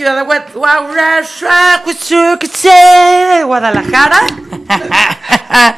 Ciudad de Gua- Guadalajara.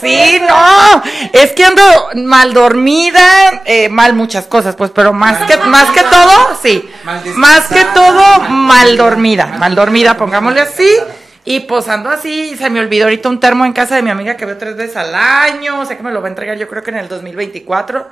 sí, no, es que ando mal dormida, eh, mal muchas cosas, pues, pero más que más que todo, sí, más que todo mal dormida, mal dormida, pongámosle así. Y pues ando así, se me olvidó ahorita un termo en casa de mi amiga que veo tres veces al año, o sea que me lo va a entregar yo creo que en el 2024.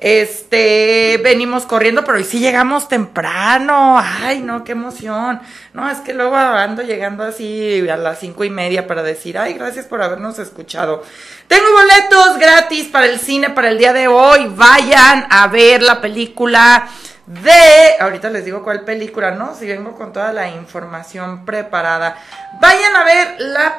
Este, venimos corriendo, pero hoy sí llegamos temprano. Ay, no, qué emoción. No, es que luego ando llegando así a las cinco y media para decir, ay, gracias por habernos escuchado. Tengo boletos gratis para el cine para el día de hoy. Vayan a ver la película de, ahorita les digo cuál película, ¿no? Si vengo con toda la información preparada. Vayan a ver la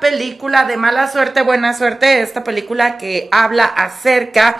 película de mala suerte, buena suerte, esta película que habla acerca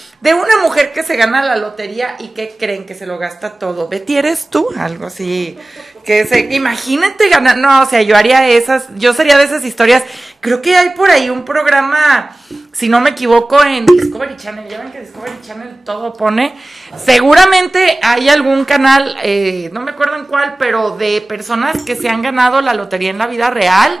de una mujer que se gana la lotería y que creen que se lo gasta todo. Betty, ¿eres tú? Algo así. Que se, imagínate ganar, no, o sea, yo haría esas, yo sería de esas historias. Creo que hay por ahí un programa, si no me equivoco, en Discovery Channel. Ya ven que Discovery Channel todo pone. Seguramente hay algún canal, eh, no me acuerdo en cuál, pero de personas que se han ganado la lotería en la vida real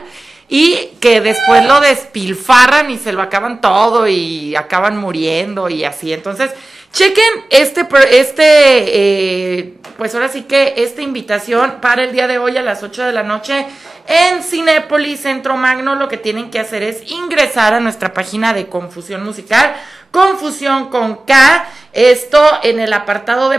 y que después lo despilfarran y se lo acaban todo y acaban muriendo y así. Entonces, chequen este, este eh, pues ahora sí que esta invitación para el día de hoy a las 8 de la noche en Cinépolis Centro Magno. Lo que tienen que hacer es ingresar a nuestra página de Confusión Musical, Confusión con K. Esto en el apartado de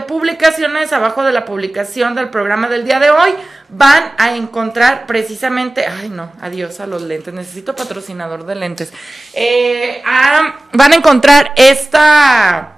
publicaciones, abajo de la publicación del programa del día de hoy, van a encontrar precisamente, ay no, adiós a los lentes, necesito patrocinador de lentes. Eh, ah, van a encontrar esta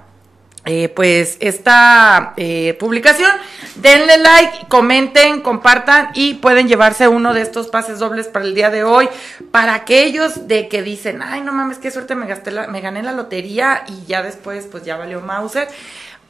eh, pues esta eh, publicación. Denle like, comenten, compartan y pueden llevarse uno de estos pases dobles para el día de hoy. Para aquellos de que dicen, ay, no mames, qué suerte me, gasté la, me gané la lotería y ya después, pues ya valió Mauser.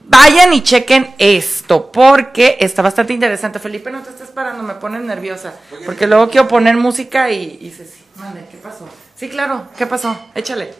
Vayan y chequen esto, porque está bastante interesante. Felipe, no te estés parando, me pones nerviosa. Porque luego quiero poner música y, y dices, sí, mande, ¿qué pasó? Sí, claro, ¿qué pasó? Échale.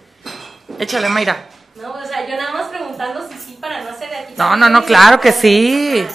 Échale, Mayra. No, o sea, yo nada más preguntando si sí para no hacer de aquí. No, no, no, claro que sí.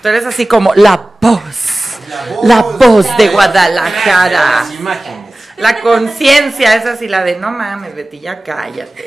Tú eres así como la voz, la voz de Guadalajara. Las imágenes. La conciencia, esa sí, la de no mames, Betty, ya cállate.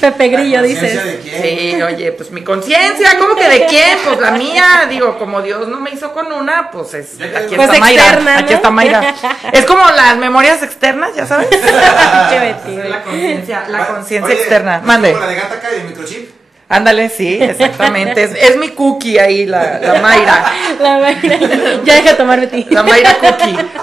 Pepe Grillo ¿La conciencia dices. de quién? Sí, oye, pues mi conciencia, ¿cómo que de quién? Pues la mía, digo, como Dios no me hizo con una, pues es, aquí Pues está Mayra, externa, aquí está Mayra. Es como las memorias externas, ya sabes. Qué Betty. Es la conciencia, la Va- conciencia externa. ¿es Mande. la de Gata Kai de microchip? Ándale, sí, exactamente. Es, es mi cookie ahí, la, la Mayra. La Mayra. Ya deja de tomar Betty. La Mayra Cookie.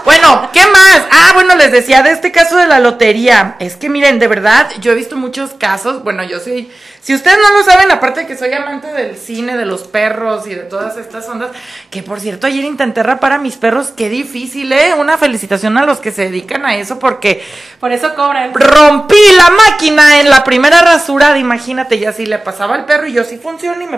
Bueno, ¿qué más? Ah, bueno, les decía de este caso de la lotería. Es que miren, de verdad, yo he visto muchos casos. Bueno, yo soy. Si ustedes no lo saben, aparte de que soy amante del cine, de los perros y de todas estas ondas, que por cierto, ayer intenté rapar a mis perros. Qué difícil, ¿eh? Una felicitación a los que se dedican a eso, porque Por eso cobran. rompí la máquina en la primera rasurada. Imagínate, ya así le pasaba perro y yo sí funciona y me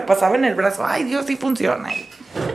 pasaba en el brazo. Ay, Dios, sí funciona.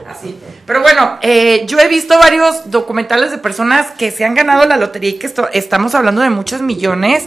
Así. Pero bueno, eh, yo he visto varios documentales de personas que se han ganado la lotería y que esto- estamos hablando de muchos millones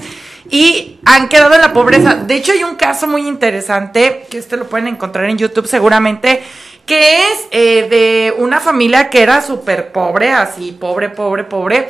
y han quedado en la pobreza. De hecho, hay un caso muy interesante que este lo pueden encontrar en YouTube seguramente que es eh, de una familia que era súper pobre, así, pobre, pobre, pobre.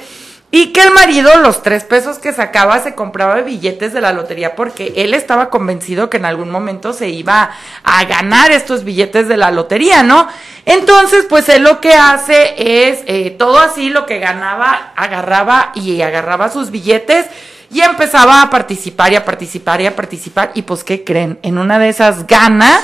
Y que el marido los tres pesos que sacaba se compraba billetes de la lotería porque él estaba convencido que en algún momento se iba a ganar estos billetes de la lotería, ¿no? Entonces, pues él lo que hace es eh, todo así, lo que ganaba, agarraba y agarraba sus billetes y empezaba a participar y a participar y a participar. Y pues, ¿qué creen? En una de esas ganas.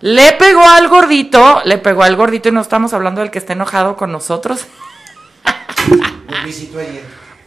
le, pegó. al gordito, le pegó al gordito y no estamos hablando del que está enojado con nosotros.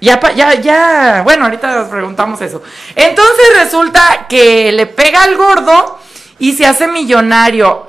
Ya, ya, ya, bueno, ahorita nos preguntamos eso. Entonces resulta que le pega al gordo y se hace millonario.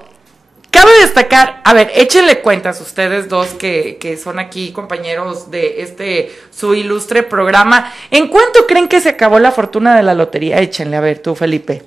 Cabe destacar, a ver, échenle cuentas ustedes dos que, que, son aquí compañeros de este su ilustre programa. ¿En cuánto creen que se acabó la fortuna de la lotería? Échenle, a ver, tú, Felipe.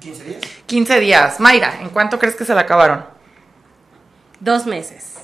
15 mm, días. 15 días. Mayra, ¿en cuánto crees que se la acabaron? Dos meses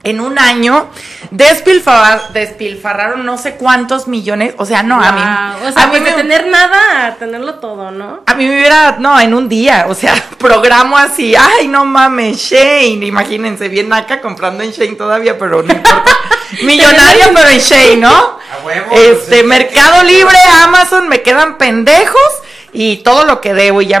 en un año despilfarraron no sé cuántos millones, o sea, no, a mí... O sea, a mí pues de tener nada a tenerlo todo, ¿no? A mí me hubiera, no, en un día, o sea, programo así, ay, no mames, Shane, imagínense, bien acá comprando en Shane todavía, pero no importa. Millonario, pero en Shane, ¿no? A huevo, este, Mercado Libre, Amazon, me quedan pendejos y todo lo que debo y ya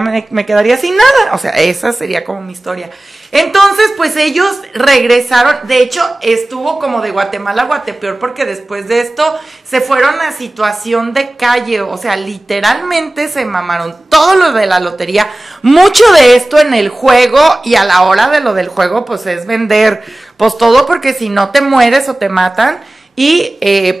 me, me quedaría sin nada. O sea, esa sería como mi historia. Entonces, pues ellos regresaron, de hecho, estuvo como de Guatemala a Guatepeor porque después de esto se fueron a situación de calle, o sea, literalmente se mamaron todo lo de la lotería, mucho de esto en el juego y a la hora de lo del juego, pues es vender, pues todo porque si no te mueres o te matan y eh,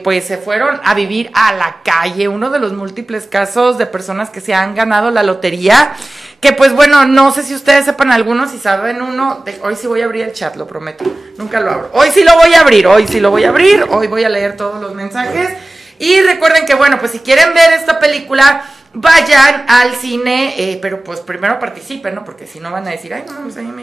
pues se fueron a vivir a la calle, uno de los múltiples casos de personas que se han ganado la lotería, que pues bueno, no sé si ustedes sepan algunos, si saben uno, hoy sí voy a abrir el chat, lo prometo, nunca lo abro, hoy sí lo voy a abrir, hoy sí lo voy a abrir, hoy voy a leer todos los mensajes y recuerden que bueno, pues si quieren ver esta película, vayan al cine, eh, pero pues primero participen, ¿no? Porque si no van a decir, ay, no, pues a mí me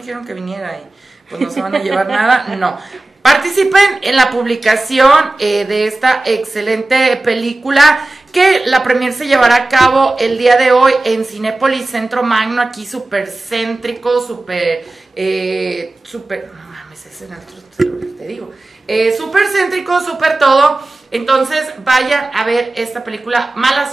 dijeron que viniera y pues no se van a llevar nada, no. Participen en la publicación eh, de esta excelente película que la premier se llevará a cabo el día de hoy en Cinépolis Centro Magno, aquí súper céntrico, súper, eh, no mames, es en el te digo, eh, súper céntrico, súper todo. Entonces vayan a ver esta película, mala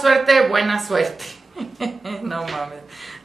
suerte, buena suerte. no mames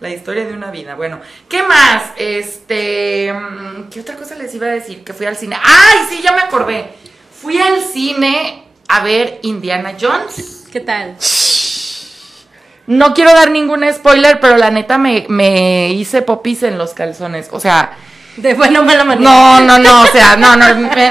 la historia de una vida. Bueno, ¿qué más? Este, mm, ¿qué otra cosa les iba a decir? Que fui al cine. ¡Ay, sí, ya me acordé! Fui al cine a ver Indiana Jones. ¿Qué tal? No quiero dar ningún spoiler, pero la neta me, me hice popis en los calzones. O sea, de buena o mala manera. No, no, no, o sea, no, no,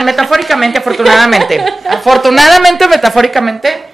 metafóricamente, afortunadamente. Afortunadamente, metafóricamente,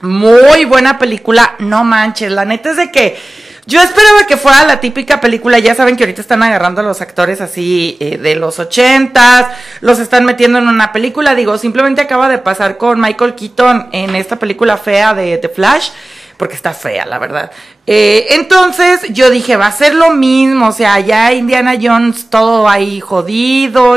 muy buena película, no manches. La neta es de que yo esperaba que fuera la típica película, ya saben que ahorita están agarrando a los actores así eh, de los ochentas, los están metiendo en una película, digo, simplemente acaba de pasar con Michael Keaton en esta película fea de The Flash, porque está fea, la verdad. Eh, entonces yo dije, va a ser lo mismo, o sea, ya Indiana Jones todo ahí jodido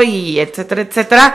y etcétera, etcétera.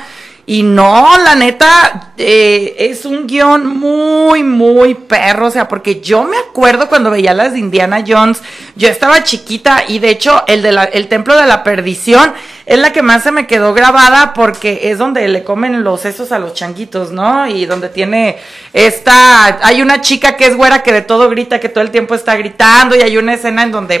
Y no, la neta, eh, es un guion muy, muy perro. O sea, porque yo me acuerdo cuando veía las de Indiana Jones, yo estaba chiquita y de hecho el, de la, el Templo de la Perdición es la que más se me quedó grabada porque es donde le comen los sesos a los changuitos, ¿no? Y donde tiene esta, hay una chica que es güera que de todo grita, que todo el tiempo está gritando y hay una escena en donde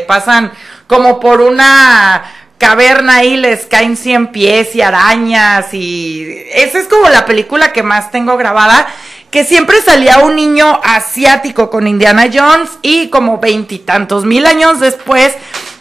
pasan como por una caverna ahí les caen 100 pies y arañas y esa es como la película que más tengo grabada que siempre salía un niño asiático con Indiana Jones y como veintitantos mil años después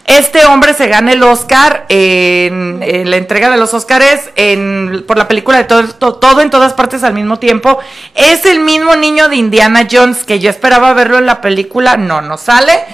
este hombre se gana el Oscar en, la entrega de los Oscars en, por la película de todo, todo en todas partes al mismo tiempo. Es el mismo niño de Indiana Jones que yo esperaba verlo en la película. No, no sale.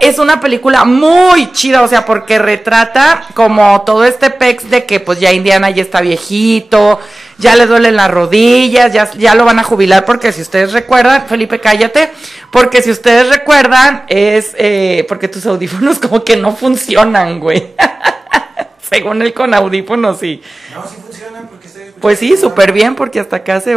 Es una película muy chida, o sea, porque retrata como todo este pex de que pues ya Indiana ya está viejito, ya le duelen las rodillas, ya, ya lo van a jubilar, porque si ustedes recuerdan, Felipe, cállate, porque si ustedes recuerdan, es eh, porque tus audífonos como que no funcionan, güey. Según él con audífonos, sí. No, sí funcionan porque Pues sí, súper bien, porque hasta acá se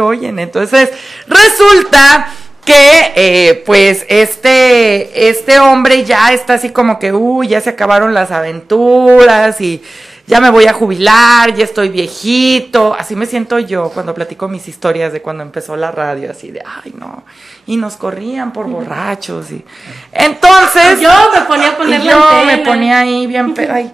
oyen. Entonces, resulta que eh, pues este, este hombre ya está así como que, uy, ya se acabaron las aventuras y ya me voy a jubilar, ya estoy viejito. Así me siento yo cuando platico mis historias de cuando empezó la radio, así de, ay, no. Y nos corrían por borrachos. Y... Entonces. Yo me ponía a poner y la yo antena. me ponía ahí bien. ay.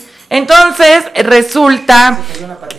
Entonces resulta.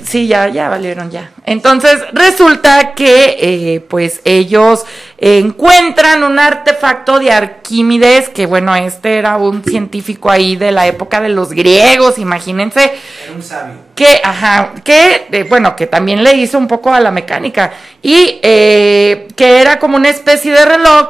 Sí, ya, ya valieron ya. Entonces resulta que, eh, pues ellos encuentran un artefacto de Arquímedes, que bueno, este era un científico ahí de la época de los griegos, imagínense Era un sabio. que, ajá, que, eh, bueno, que también le hizo un poco a la mecánica y eh, que era como una especie de reloj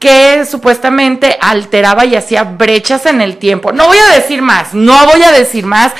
que supuestamente alteraba y hacía brechas en el tiempo. No voy a decir más, no voy a decir más,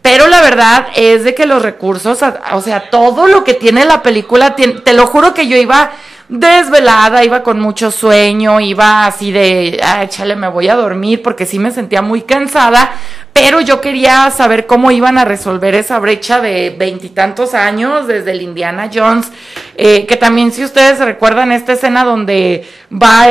pero la verdad es de que los recursos, o sea, todo lo que tiene la película, te lo juro que yo iba desvelada, iba con mucho sueño, iba así de, ah, échale, me voy a dormir porque sí me sentía muy cansada, pero yo quería saber cómo iban a resolver esa brecha de veintitantos años desde el Indiana Jones, eh, que también si ustedes recuerdan esta escena donde va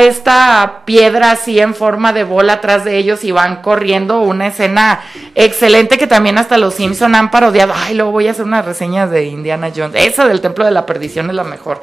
esta piedra así en forma de bola atrás de ellos y van corriendo, una escena excelente que también hasta los Simpson han parodiado, ay, luego voy a hacer unas reseñas de Indiana Jones, esa del Templo de la Perdición es la mejor.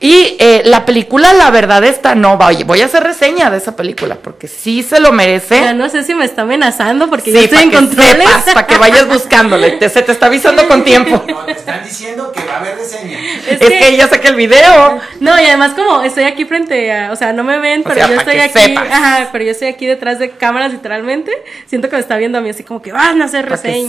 Y eh, la película, la verdad, está no, voy, voy a hacer reseña de esa película, porque sí se lo merece. Ya no sé si me está amenazando porque Sí, yo estoy para en que sepas, para que vayas buscándole, te- se te está avisando con tiempo. No, te están diciendo que va a haber reseña. Es, que, ya saqué el video. No, y además como estoy aquí frente a, o sea, no me ven, O pero sea, yo estoy que aquí, ajá, pero yo estoy aquí detrás de cámaras literalmente. Siento que me está viendo a mí así como que van a hacer Para que reseña.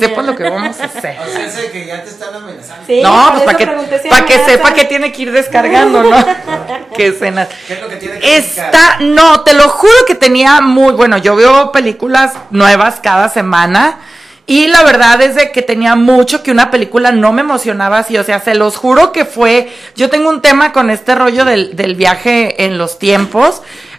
sepas lo que vamos a hacer. O sea, sé que ya te están amenazando. Sí, No, pues para que, pregunté si pa' que sepa que tiene que ir descargando, ¿no? Qué escenas. ¿Qué es lo que tiene que Está, no, te lo juro que tenía muy, bueno, yo veo películas nuevas cada semana y la verdad es de que tenía mucho que una película no me emocionaba así, o sea, se los juro que fue, yo tengo un tema con este rollo del, del viaje en los tiempos,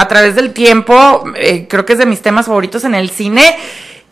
a través del tiempo, eh, creo que es de mis temas favoritos en el cine.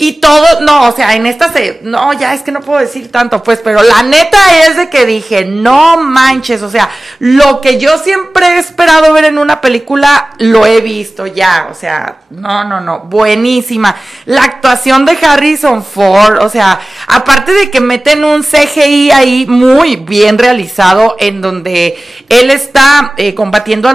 Y todo, no, o sea, en esta se, no, ya es que no puedo decir tanto, pues, pero la neta es de que dije, no manches, o sea, lo que yo siempre he esperado ver en una película, lo he visto ya, o sea, no, no, no, buenísima. La actuación de Harrison Ford, o sea, aparte de que meten un CGI ahí muy bien realizado, en donde él está eh, combatiendo a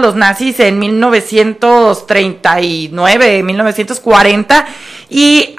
los nazis en 1939, 1940, y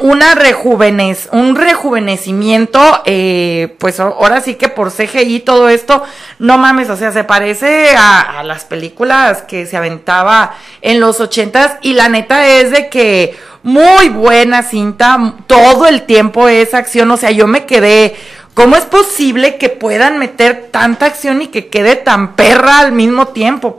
una rejuvenez, un rejuvenecimiento, eh, pues ahora sí que por CGI todo esto, no mames, o sea, se parece a, a las películas que se aventaba en los ochentas y la neta es de que muy buena cinta, todo el tiempo es acción, o sea, yo me quedé, ¿cómo es posible que puedan meter tanta acción y que quede tan perra al mismo tiempo?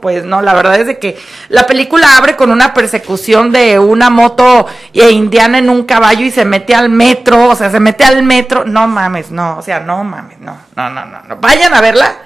Pues no, la verdad es de que la película abre con una persecución de una moto e indiana en un caballo y se mete al metro, o sea, se mete al metro, no mames, no, o sea, no mames, no, no, no, no, no. vayan a verla.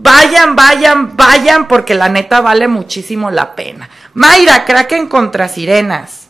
Vayan, vayan, vayan, porque la neta vale muchísimo la pena. Mayra, Kraken contra sirenas.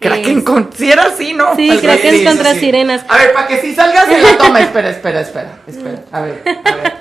Kraken con... Si era así, ¿no? Sí, Algo así. es contra sí. sirenas. A ver, para que si salgas en la toma. Espera, espera, espera, espera. A ver, a ver.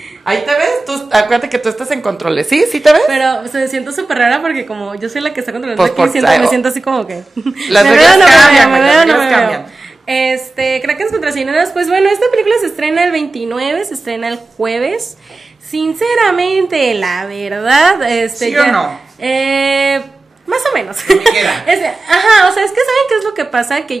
Ahí te ves, tú, acuérdate que tú estás en controles. ¿Sí? ¿Sí te ves? Pero o sea, me siento súper rara porque como yo soy la que está controlando Pues, aquí, siento, me siento así como que... Las ¿Me reglas no cambian? ¿Me las veo no me cambian. Este, Krakens contra Sirenas, pues bueno, esta película se estrena el 29, se estrena el jueves. Sinceramente, la verdad, este... ¿Sí o no? Eh... Más o menos. me queda. Es de- ajá, o sea, es que ¿saben qué es lo que pasa? Que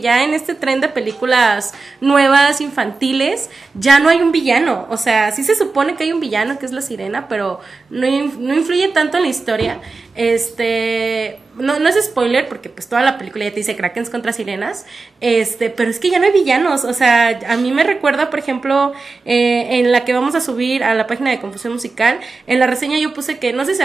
ya en este tren de películas nuevas, infantiles, ya no hay un villano. O sea, sí se supone que hay un villano que es la sirena, pero no, no influye tanto en la historia. Este, no, no es spoiler porque pues toda la película ya te dice Krakens contra sirenas, este, pero es que ya no hay villanos, o sea, a mí me recuerda, por ejemplo, eh, en la que vamos a subir a la página de Confusión Musical, en la reseña yo puse que, no sé si se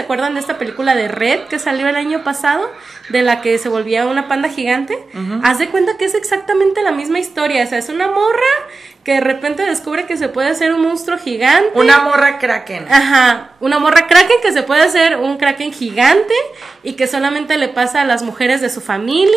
acuerdan de esta película de Red que salió el año pasado, de la que se volvía una panda gigante, haz de cuenta que es exactamente la misma historia, o sea, es una morra que de repente descubre que se puede hacer un monstruo gigante. Una morra Kraken. Ajá, una morra kraken que se puede hacer un kraken gigante y que solamente le pasa a las mujeres de su familia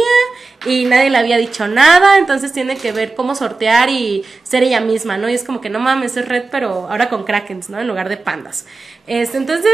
y nadie le había dicho nada, entonces tiene que ver cómo sortear y ser ella misma, ¿no? Y es como que no mames, es red, pero ahora con krakens, ¿no? En lugar de pandas. Este, entonces,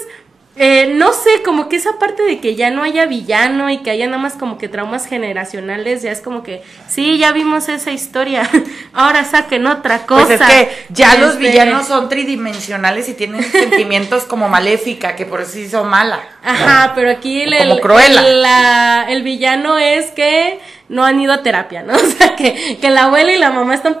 Eh, no sé, como que esa parte de que ya no haya villano y que haya nada más como que traumas generacionales, ya es como que, sí, ya vimos esa historia, ahora saquen otra cosa. Pues es que ya los Este, villanos son tridimensionales y tienen sentimientos como maléfica, que por eso sí son mala. Ajá, pero aquí el, el- la- el villano es que no han ido a terapia, ¿no? O sea, que, que la abuela y la mamá están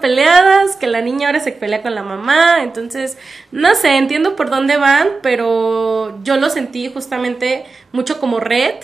peleadas, que la niña ahora se pelea con la mamá, entonces, no sé, entiendo por dónde van, pero yo lo sentí justamente mucho como Red,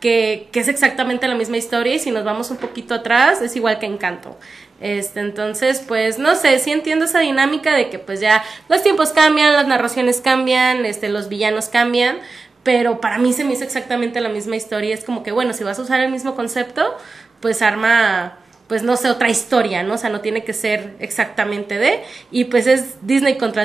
que, que es exactamente la misma historia y si nos vamos un poquito atrás es igual que Encanto. Este, entonces, pues, no sé, sí entiendo esa dinámica de que pues ya los tiempos cambian, las narraciones cambian, este, los villanos cambian, pero para mí se me hizo exactamente la misma historia. Es como que, bueno, si vas a usar el mismo concepto, pues arma, pues no sé, otra historia, ¿no? O sea, no tiene que ser exactamente de. Y pues es Disney contra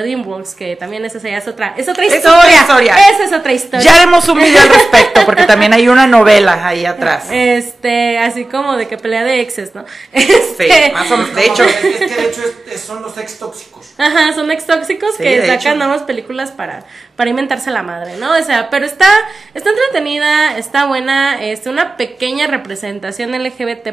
DreamWorks, que también esa es otra, es otra Es historia. otra historia. Esa es otra historia. Ya haremos un video al respecto, porque también hay una novela ahí atrás. Este, así como de que pelea de exes, ¿no? Sí, Este, más o menos. De hecho, es que de hecho es- es- son los ex tóxicos. Ajá, son ex tóxicos Sí, que sacan nuevas películas para, para inventarse la madre, ¿no? O sea, pero está, está entretenida, está buena, este, una pequeña representación LGBT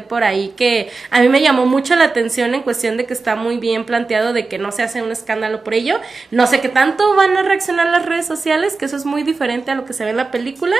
por ahí que a mí me llamó mucho la atención en cuestión de que está muy bien planteado de que no se hace un escándalo por ello. No sé qué tanto van a reaccionar las redes sociales, que eso es muy diferente a lo que se ve en la película.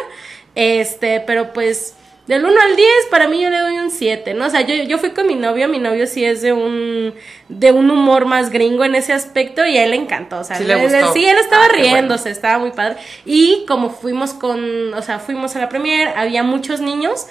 Este, pero pues del 1 al 10, para mí yo le doy un 7, ¿no? O sea, yo, yo fui con mi novio, mi novio sí es de un, de un humor más gringo en ese aspecto y a él le encantó, o sea, Sí le gustó. sí, él estaba Ah, bueno. riéndose, estaba muy padre. Y como fuimos con, o sea, fuimos a la premier, había muchos niños,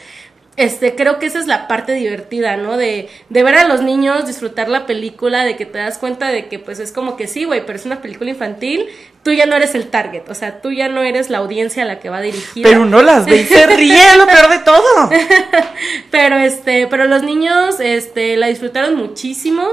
este, creo que esa es la parte divertida, ¿no? De, de ver a los niños disfrutar la película, de que te das cuenta de que pues es como que sí, güey, pero es una película infantil, tú ya no eres el target, o sea, tú ya no eres la audiencia a la que va dirigida. pero uno las ve y se ríe, lo peor de todo. Pero este, pero los niños este la disfrutaron muchísimo.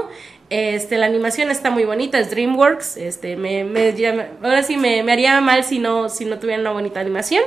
Este, la animación está muy bonita, es DreamWorks, este, me, me ahora sí me, me haría mal si no, si no tuviera una bonita animación.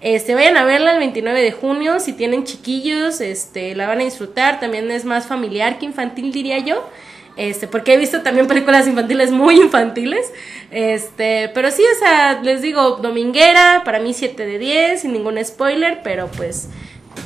Este, vayan a verla el 29 de junio, si tienen chiquillos, este, la van a disfrutar, también es más familiar que infantil, diría yo. Este, porque he visto también películas infantiles muy infantiles. Este, pero sí, o sea, les digo, dominguera, para mí 7 de 10, sin ningún spoiler, pero pues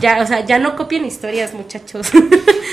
ya, o sea, ya no copien historias, muchachos.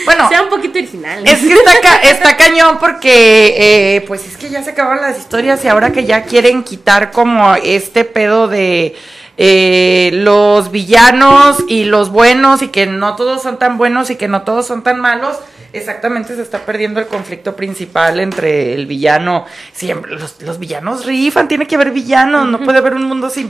Bueno, sea un poquito originales. Es que está, ca- está cañón porque, eh, pues es que ya se acabaron las historias y ahora que ya quieren quitar como este pedo de eh, los villanos y los buenos y que no todos son tan buenos y que no todos son tan malos, exactamente se está perdiendo el conflicto principal entre el villano. Siempre, los, los villanos rifan, tiene que haber villanos, no puede haber un mundo sin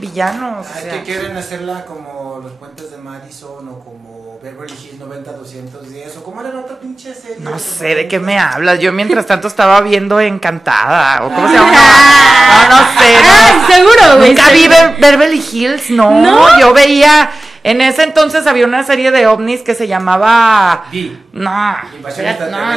villanos. o Ay, sea. que quieren hacerla como los puentes de Madison o como Beverly Hills 90-210 o como era la otra pinche serie. No sé de qué me hablas. Yo mientras tanto estaba viendo Encantada. ¿O cómo se llama? No, no sé. no. Ah, seguro, güey. Nunca vi Beverly Hills, no. ¿No? Yo veía. En ese entonces había una serie de ovnis que se llamaba. No,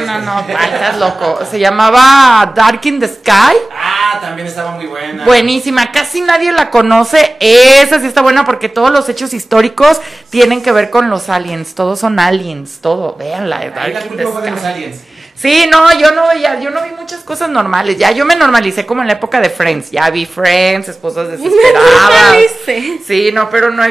no, no, no, estás loco. Se llamaba Dark in the Sky. Ah, también estaba muy buena. Buenísima, casi nadie la conoce. Esa sí está buena porque todos los hechos históricos tienen que ver con los aliens. Todos son aliens, todo. Véanla, Ahí Dark la in the Sky. Sí, no, yo no veía, yo no vi muchas cosas normales. Ya yo me normalicé como en la época de Friends. Ya vi Friends, esposas desesperadas. normalicé. Sí, no, pero no he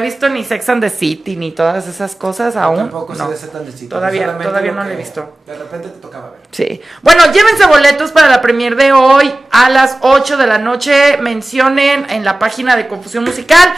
visto ni Sex and the City ni todas esas cosas aún. Tampoco no. se de ser tan distinto. Todavía- todavía lo no la he visto. De repente te tocaba ver. Sí. Bueno, llévense boletos para la premier de hoy a las 8 de la noche. Mencionen en la página de Confusión Musical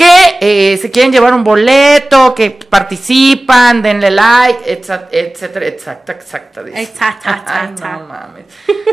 que eh, se quieren llevar un boleto, que participan, denle like, etsa- etcétera, exacta, exacta. no mames.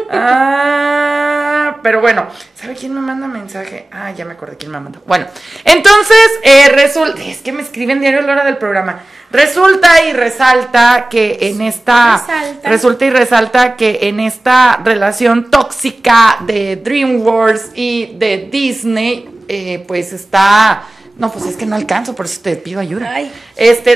Ah, pero bueno, ¿sabe quién me manda mensaje? Ah, ya me acordé quién me mandó. Bueno, entonces eh, resulta, es que me escriben diario a la hora del programa. Resulta y resalta que en esta Resalta. resulta y resalta que en esta relación tóxica de DreamWorks y de Disney, eh, pues está no, pues es que no alcanzo, por eso te pido ayuda. Ay. Este,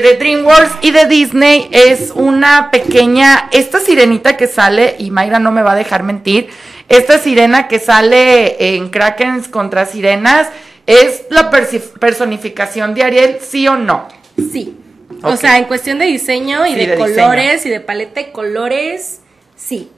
de DreamWorks y de Disney es una pequeña, esta sirenita que sale, y Mayra no me va a dejar mentir, esta sirena que sale en Krakens contra sirenas, ¿es la personificación de Ariel, sí o no? Sí. O sea, en cuestión de diseño y Sí, de, de diseño. colores y de paleta de colores, sí.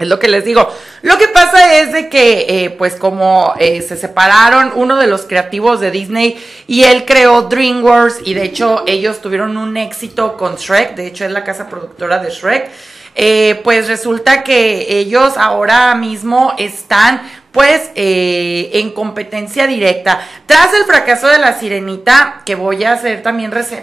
Es lo que les digo. Lo que pasa es de que, eh, pues como eh, se separaron uno de los creativos de Disney y él creó DreamWorks y de hecho ellos tuvieron un éxito con Shrek, de hecho es la casa productora de Shrek, eh, pues resulta que ellos ahora mismo están pues eh, en competencia directa. Tras el fracaso de la sirenita, que voy a hacer también reseña,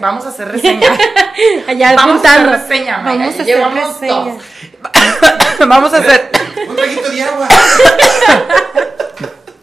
vamos a hacer reseña. Allá vamos a hacer reseña, Vamos a hacer llevamos reseña. vamos a hacer Un traguito de agua.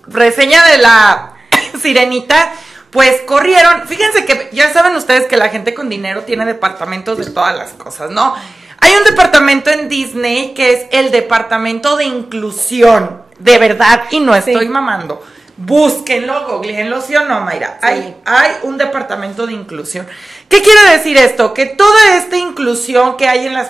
reseña de la sirenita. Pues corrieron, fíjense que ya saben ustedes que la gente con dinero tiene departamentos de todas las cosas, ¿no? Hay un departamento en Disney que es el departamento de inclusión, de verdad, y no estoy mamando. Búsquenlo, googleenlo, ¿sí o no, Mayra? Hay, hay un departamento de inclusión. ¿Qué quiere decir esto? Que toda esta inclusión que hay en las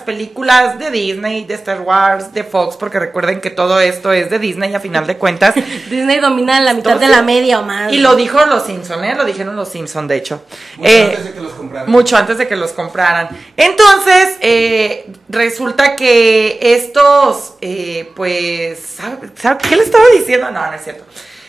películas de Disney, de Star Wars, de Fox, porque recuerden que todo esto es de Disney a final de cuentas, Disney domina la mitad de la media o más. y lo dijo los Simpson, ¿eh? Lo dijeron los Simpson, de hecho. Mucho Eh, antes de que los compraran. mucho antes de que los compraran. Entonces, eh, resulta que estos, eh, pues, ¿sabe, sabe qué le estaba diciendo? No, no es cierto.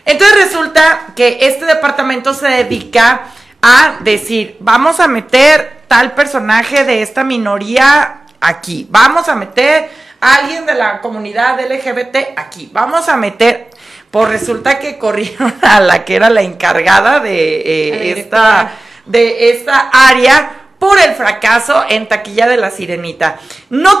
Entonces resulta que este departamento se dedica a decir, vamos a meter tal personaje de esta minoría aquí, vamos a meter a alguien de la comunidad LGBT aquí, vamos a meter, pues resulta que corrieron a la que era la encargada de eh, esta de esta área por el fracaso en taquilla de la sirenita. No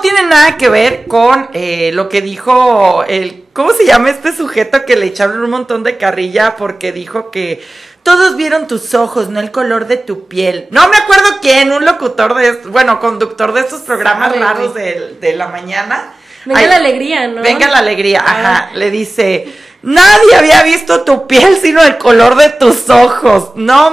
tiene nada que ver con eh, lo que dijo el, ¿cómo se llama este sujeto que le echaron un montón de carrilla porque dijo que todos vieron tus ojos, no el color de tu piel? No me acuerdo quién, un locutor de, bueno, conductor de estos programas Sabe, raros de, de la mañana. Venga Ay, la alegría, ¿no? Venga la alegría, Ah. ajá. Le dice, nadie había visto tu piel sino el color de tus ojos. No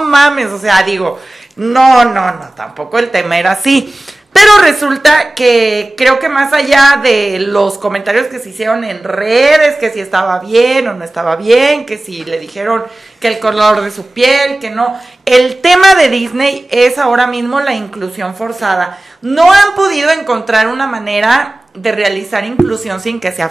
mames, o sea, digo, no, no, no, tampoco el tema era así. Pero resulta que creo que más allá de los comentarios que se hicieron en redes, que si estaba bien o no estaba bien, que si le dijeron que el color de su piel, que no, el tema de Disney es ahora mismo la inclusión forzada. No han podido encontrar una manera de realizar inclusión sin que sea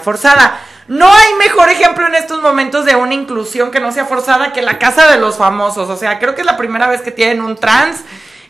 forzada. No hay mejor ejemplo en estos momentos de una inclusión que no sea forzada que la casa de los famosos. O sea, creo que es la primera vez que tienen un trans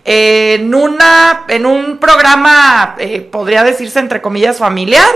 en una en un programa eh, podría decirse entre comillas familiar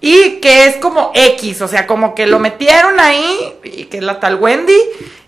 y que es como X, o sea, como que lo metieron ahí y que es la tal Wendy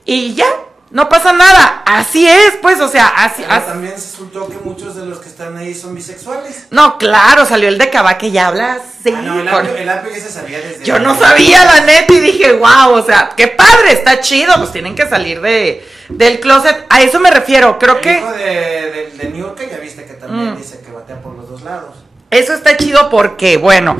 y ya, no pasa nada. Así es, pues, o sea, así, Pero así- también resultó que muchos de los que están ahí son bisexuales. No, claro, salió el de que ya habla así. ah, no, el con- apio, el apio ya se sabía desde. Yo no sabía, la neta, y dije, wow, o sea, qué padre, está chido, pues tienen que salir de, del closet. A eso me refiero, creo El que hijo de, de, de New York ya viste que también Mm. dice que batea por los dos lados. eso está chido porque, bueno,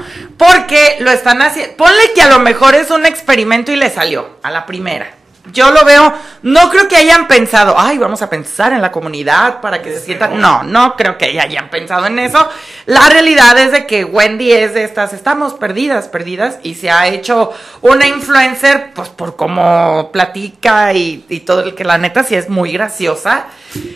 porque lo están haciendo. Ponle que a lo mejor es un experimento y le salió a la primera. Yo lo veo, no creo que hayan pensado, ay, vamos a pensar en la comunidad para que se sientan. No, no creo que hayan pensado en eso. La realidad es de que Wendy es de estas, estamos perdidas, perdidas, y se ha hecho una influencer, pues por cómo platica y, y todo el que la neta sí es muy graciosa.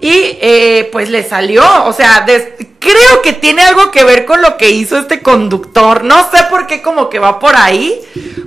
Y eh, pues le salió, o sea, creo que tiene algo que ver con lo que hizo este conductor. No sé por qué como que va por ahí,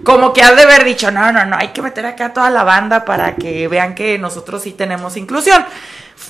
como que ha de haber dicho, no, no, no, hay que meter acá toda la banda para que vean que nosotros sí tenemos inclusión.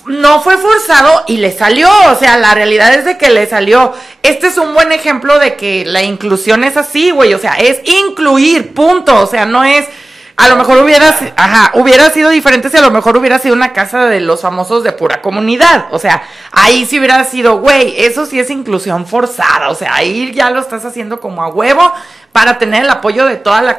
No fue forzado y le salió, o sea, la realidad es de que le salió. Este es un buen ejemplo de que la inclusión es así, güey, o sea, es incluir, punto, o sea, no es... A lo mejor hubiera, ajá, hubiera sido diferente si a lo mejor hubiera sido una casa de los famosos de pura comunidad. O sea, ahí sí hubiera sido, güey, eso sí es inclusión forzada. O sea, ahí ya lo estás haciendo como a huevo para tener el apoyo de toda la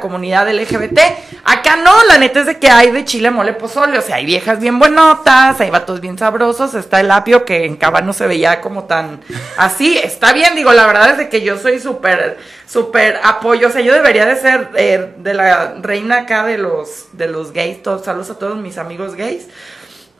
comunidad LGBT. Acá no, la neta es de que hay de chile mole pozole. O sea, hay viejas bien buenotas, hay vatos bien sabrosos. Está el apio que en Cava no se veía como tan así. Está bien, digo, la verdad es de que yo soy súper, súper apoyo. O sea, yo debería de ser eh, de la reina acá de los, de los gays. Todos, saludos a todos mis amigos gays.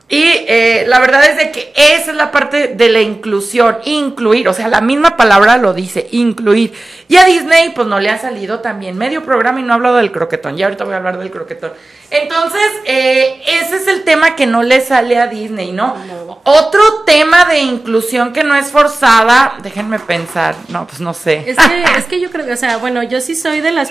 Y eh, la verdad es de que esa es la parte de la inclusión, incluir, o sea, la misma palabra lo dice, incluir. Y a Disney, pues no le ha salido también medio programa y no he hablado del croquetón. Ya ahorita voy a hablar del croquetón. Entonces, eh, ese es el tema que no le sale a Disney, ¿no? Otro tema de inclusión que no es forzada, déjenme pensar, no, pues no sé. Es que, es que yo creo que, o sea, bueno, yo sí soy de las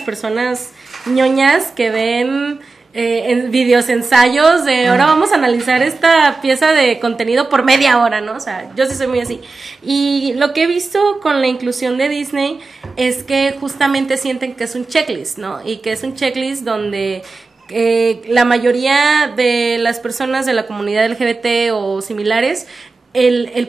personas ñoñas que ven eh, en videos ensayos de ahora vamos a analizar esta pieza de contenido por media hora, ¿no? O sea, yo sí soy muy así. Y lo que he visto con la inclusión de Disney es que justamente sienten que es un checklist, ¿no? Y que es un checklist donde eh, la mayoría de las personas de la comunidad LGBT o similares, el, el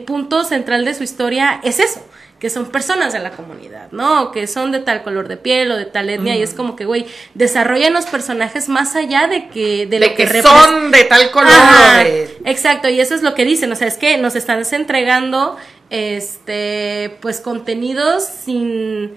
punto central de su historia es eso que son personas de la comunidad, ¿no? Que son de tal color de piel o de tal etnia y es como que, güey, desarrollan los personajes más allá de que de, de lo que, que son de tal color. Ajá, de- Exacto, y eso es lo que dicen, o sea, es que nos están entregando este pues contenidos sin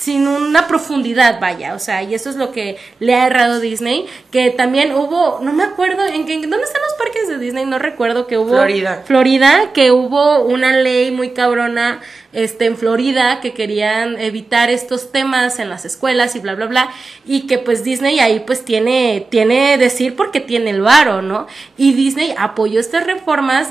sin una profundidad, vaya, o sea, y eso es lo que le ha errado Disney, que también hubo, no me acuerdo, en que, ¿dónde están los parques de Disney? No recuerdo que hubo... Florida. Florida, que hubo una ley muy cabrona, este, en Florida, que querían evitar estos temas en las escuelas y bla, bla, bla, y que pues Disney ahí pues tiene, tiene decir porque tiene el varo, ¿no? Y Disney apoyó estas reformas,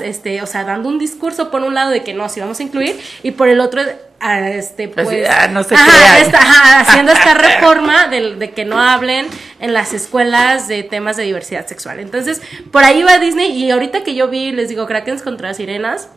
este, o sea, dando un discurso por un lado de que no, sí vamos a incluir, y por el otro, a, este, Pues, ah, no se ajá, crean. esta- ajá, haciendo esta reforma de, de que no hablen en las escuelas de temas de diversidad sexual. Entonces, por ahí va Disney, y ahorita que yo vi, les digo, Krakens contra Sirenas,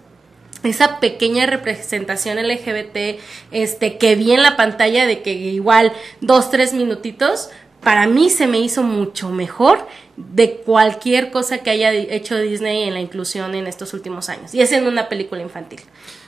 esa pequeña representación LGBT este que vi en la pantalla de que igual dos tres minutitos para mí se me hizo mucho mejor de cualquier cosa que haya hecho Disney en la inclusión en estos últimos años y es en una película infantil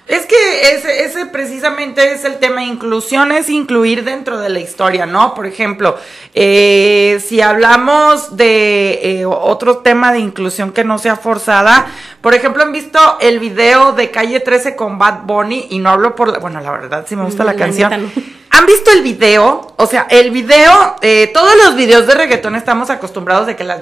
Es que ese, ese precisamente es el tema. Inclusión es incluir dentro de la historia, ¿no? Por ejemplo, eh, si hablamos de eh, otro tema de inclusión que no sea forzada, por ejemplo, han visto el video de Calle 13 con Bad Bunny y no hablo por la, bueno, la verdad sí me gusta la, La canción. no. ¿Han visto el video? O sea, el video, eh, todos los videos de reggaetón estamos acostumbrados de que las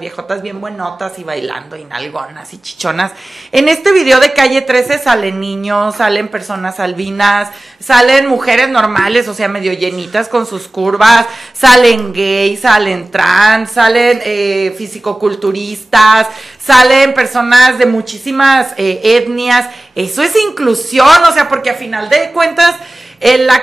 viejotas bien buenotas y bailando y nalgonas y chichonas. En este video de calle 13 salen niños, salen personas albinas, salen mujeres normales, o sea, medio llenitas con sus curvas, salen gays, salen trans, salen eh, fisicoculturistas, salen personas de muchísimas eh, etnias. Eso es inclusión, o sea, porque a final de cuentas eh, la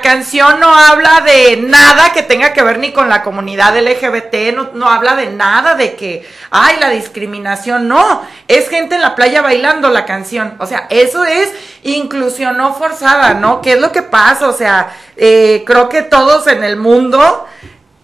canción no habla de nada que tenga que ver ni con la comunidad LGBT, no, no habla de nada de que, ay, la discriminación, no, es gente en la playa bailando la canción, o sea, eso es inclusión no forzada, ¿no? ¿Qué es lo que pasa? O sea, eh, creo que todos en el mundo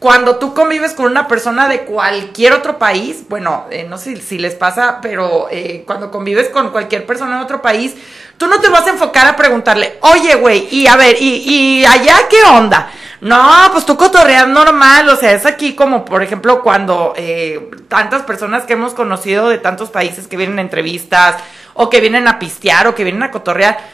cuando tú convives con una persona de cualquier otro país, bueno, eh, no sé si les pasa, pero eh, cuando convives con cualquier persona de otro país, tú no te vas a enfocar a preguntarle, oye, güey, y a ver, y, allá qué onda? No, pues tú cotorreas normal, o sea, es aquí como, por ejemplo, cuando eh, tantas personas que hemos conocido de tantos países que vienen a entrevistas, o que vienen a pistear, o que vienen a cotorrear,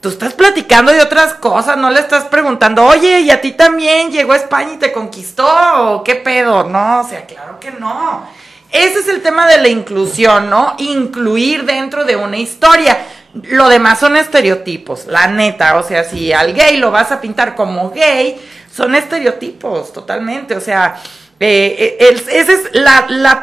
tú estás platicando de otras cosas, no le estás preguntando, oye, ¿y a ti también llegó a España y te conquistó? ¿O qué pedo? No, o sea, claro que no. Ese es el tema de la inclusión, ¿no? Incluir dentro de una historia. Lo demás son estereotipos, la neta. O sea, si al gay lo vas a pintar como gay, son estereotipos, totalmente. O sea, eh, eh, el- esa es la, la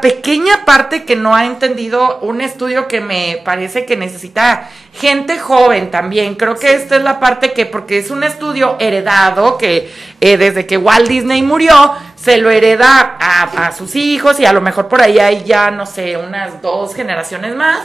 pequeña parte que no ha entendido un estudio que me parece que necesita gente joven también. Creo que esta es la parte que, porque es un estudio heredado que eh, desde que Walt Disney murió, se lo hereda a, a sus hijos y a lo mejor por ahí hay ya, no sé, unas dos generaciones más.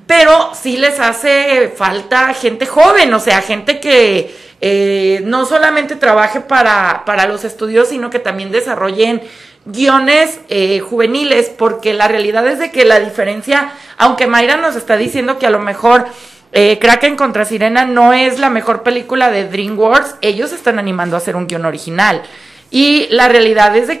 Pero sí les hace falta gente joven, o sea, gente que eh, no solamente trabaje para, para los estudios, sino que también desarrollen guiones eh, juveniles, porque la realidad es de que la diferencia, aunque Mayra nos está diciendo que a lo mejor eh, Kraken contra Sirena no es la mejor película de DreamWorks, ellos están animando a hacer un guion original. Y la realidad es de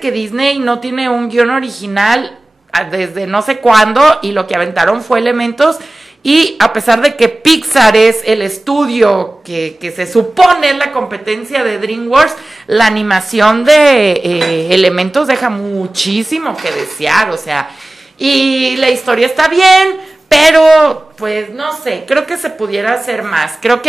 que Disney no tiene un guion original ah, desde no sé cuándo y lo que aventaron fue elementos y a pesar de que Pixar es el estudio que, que se supone es la competencia de DreamWorks, la animación de eh, elementos deja muchísimo que desear, o sea, y la historia está bien, Pero, pues no sé, creo que se pudiera hacer más. Creo que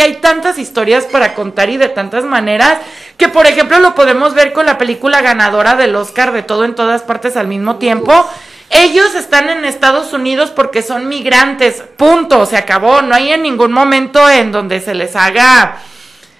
hay tantas historias para contar y de tantas maneras que, por ejemplo, lo podemos ver con la película ganadora del Oscar de todo en todas partes al mismo tiempo. Ellos están en Estados Unidos porque son migrantes, punto, se acabó. No hay en ningún momento en donde se les haga,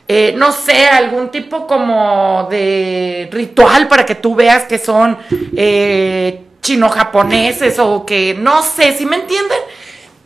eh, no sé, algún tipo como de ritual para que tú veas que son eh, chino-japoneses o que, no sé, si me entienden?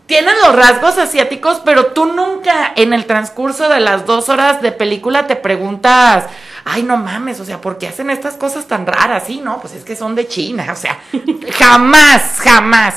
tienen los rasgos asiáticos, pero tú nunca en el transcurso de las dos horas de película te preguntas, ay, no mames, o sea, ¿por qué hacen estas cosas tan raras? Sí, no, pues es que son de China, o sea, jamás, jamás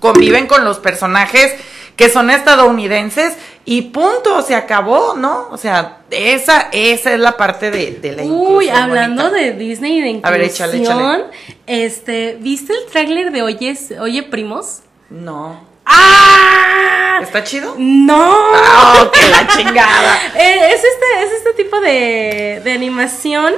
conviven con los personajes que son estadounidenses y punto, se acabó, ¿no? O sea, esa, esa es la parte de, de la Uy, hablando de Disney y de inclusión, A ver, échale, échale. este, ¿viste el tráiler de Oye, Oye Primos? No. ¡Ah! ¿Está chido? No. ¡Oh, qué la chingada! Eh, es este, es este tipo de, de animación.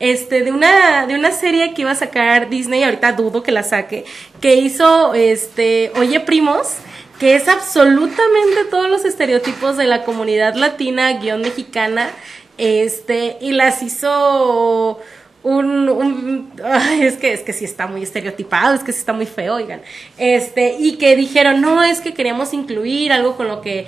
Este, de una, de una serie que iba a sacar Disney, ahorita dudo que la saque, que hizo este, Oye Primos, que es absolutamente todos los estereotipos de la comunidad latina, guion mexicana, este, y las hizo un, un es que es que sí está muy estereotipado, es que sí está muy feo, oigan. Este, y que dijeron, "No, es que queríamos incluir algo con lo que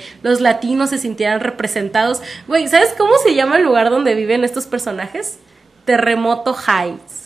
los latinos se sintieran representados." Güey, ¿sabes cómo se llama el lugar donde viven estos personajes? Terremoto Heights.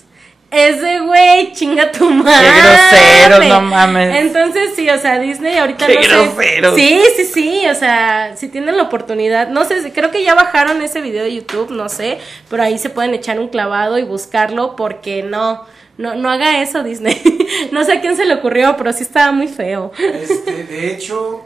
Es de güey, chinga tu madre. Qué groseros, no mames. Entonces, sí, o sea, Disney ahorita Qué no sé. Sí, sí, sí, o sea, si tienen la oportunidad, no sé, creo que ya bajaron ese video de YouTube, no sé, pero ahí se pueden echar un clavado y buscarlo porque no, no, no haga eso Disney. no sé a quién se le ocurrió, pero sí estaba muy feo. Este, de hecho,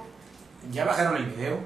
ya bajaron el video.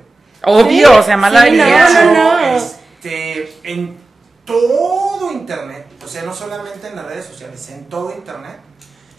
Obvio, Sí, o sea, mala sí, no, no, no. Este, en todo internet, o sea, no solamente en las redes sociales, en todo internet,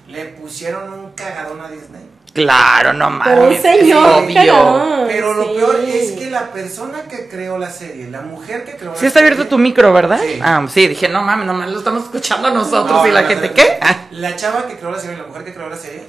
le pusieron un cagadón a Disney. Claro, no mames. señor, obvio. Pero lo sí. peor es que la persona que creó la serie, la mujer que creó la Sí está abierto tu micro, ¿verdad? Sí. Ah, sí, dije, no mames, nomás lo estamos escuchando nosotros No, y la no, gente, no, ¿qué? La chava que creó la serie, la mujer que creó la serie,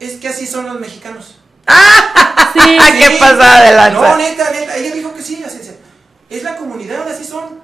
es que así son los mexicanos. Sí, Ah, qué pasada de No, neta, neta, ella dijo que sí, así es. Es la comunidad, así son.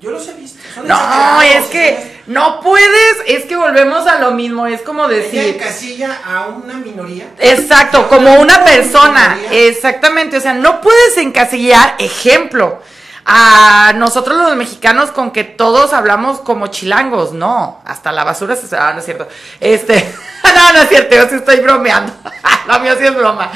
Yo los he visto. son No, es que no puedes, es que volvemos a lo mismo, es como Ella decir, encasilla a una minoría. exacto, como una persona, minoría. exactamente, o sea, no puedes encasillar, ejemplo, a nosotros los mexicanos con que todos hablamos como chilangos, no, hasta la basura se ah, no es cierto, este, no, no es cierto, yo sí estoy bromeando, lo mío sí es broma,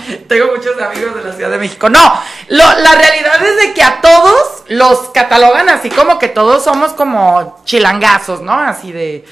tengo muchos amigos de la Ciudad de México, no, lo- la realidad es de que a todos los catalogan así como que todos somos como chilangazos, ¿no? Así de,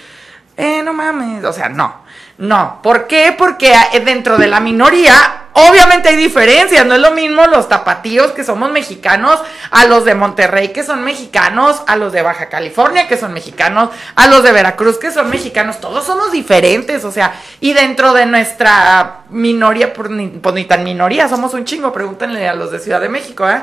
eh, no mames, o sea, no, no, ¿por qué? Porque eh, dentro de la minoría, obviamente hay diferencias, no es lo mismo los tapatíos que somos mexicanos, a los de Monterrey que son mexicanos, a los de Baja California que son mexicanos, a los de Veracruz que son mexicanos, todos somos diferentes, o sea, y dentro de nuestra minoría, pues ni, tan minoría, somos un chingo, pregúntenle a los de Ciudad de México, ¿eh?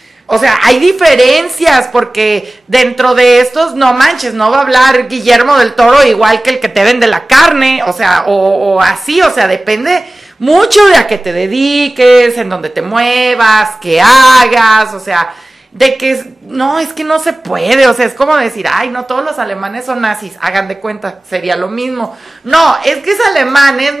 O sea, hay diferencias porque dentro de estos, no manches, no va a hablar Guillermo del Toro igual que el que te vende la carne, o sea, o, o así, o sea, depende mucho de a qué te dediques, en dónde te muevas, qué hagas, o sea, de que no, es que no se puede, o sea, es como decir, ay, no todos los alemanes son nazis, hagan de cuenta, sería lo mismo. No, es que es alemán, es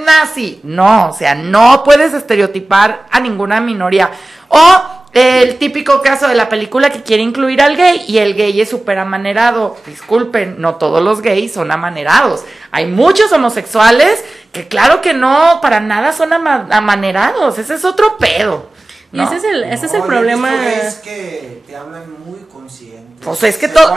nazi. No, o sea, no puedes estereotipar a ninguna minoría. O el típico caso de la película que quiere incluir al gay y el gay es súper amanerado. Disculpen, no todos los gays son amanerados. Hay muchos homosexuales que claro que no, para nada son ama- amanerados. Ese es otro pedo. Y ¿no? ese es el, ese es el problema. gays que te hablan muy conscientes. Pues es que todo-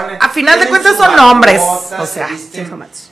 a final de cuentas son hombres, o sea, visten,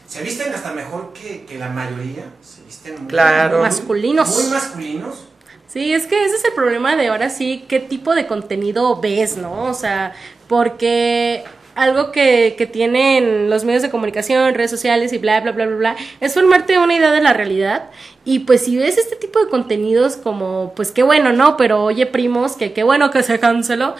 se visten hasta mejor que, que la mayoría. Se visten muy, Claro. muy- Masculinos. Muy masculinos. Sí, es que ese es el problema de ahora sí, qué tipo de contenido ves, ¿no? O sea, porque algo que, que tienen los medios de comunicación, redes sociales y bla, bla, bla, bla, bla, es formarte una idea de la realidad. Y pues si ves este tipo de contenidos como, pues qué bueno, ¿no? Pero oye, primos, que qué bueno que se canceló.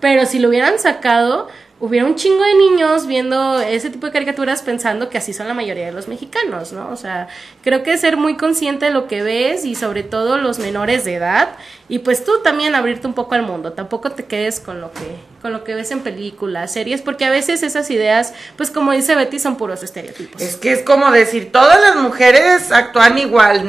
Pero si lo hubieran sacado, hubiera un chingo de niños viendo ese tipo de caricaturas pensando que así son la mayoría de los mexicanos, ¿no? O sea, creo que ser muy consciente de lo que ves y sobre todo los menores de edad y pues tú también abrirte un poco al mundo, tampoco te quedes con lo que con lo que ves en películas, series, porque a veces esas ideas, pues como dice Betty, son puros estereotipos. Es que es como decir, todas las mujeres actúan igual,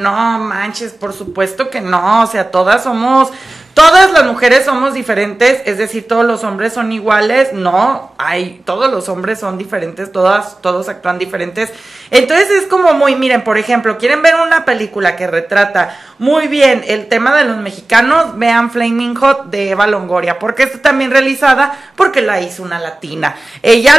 no manches, por supuesto que no, o sea, todas somos Todas las mujeres somos diferentes, es decir, todos los hombres son iguales, no, hay, todos los hombres son diferentes, todas, todos actúan diferentes. Entonces es como muy, miren, por ejemplo, quieren ver una película que retrata muy bien el tema de los mexicanos, vean Flaming Hot de Eva Longoria, porque está también realizada porque la hizo una latina. Ella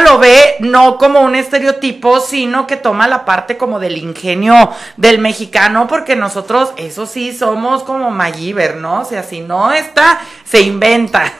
lo ve no como un estereotipo, sino que toma la parte como del ingenio del mexicano, porque nosotros, eso sí, somos como MacGyver, ¿no? O sea, si no está, se inventa.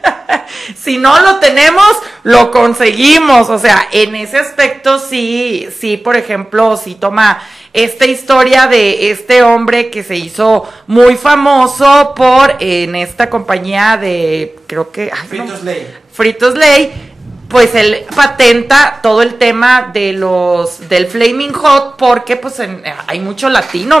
si no lo tenemos, lo conseguimos. O sea, en ese aspecto sí, sí, por ejemplo, si toma esta historia de este hombre que se hizo muy famoso por en esta compañía de, creo que... Fritos Ley. Fritos Ley pues él patenta todo el tema de los del flaming hot porque pues hay mucho latino,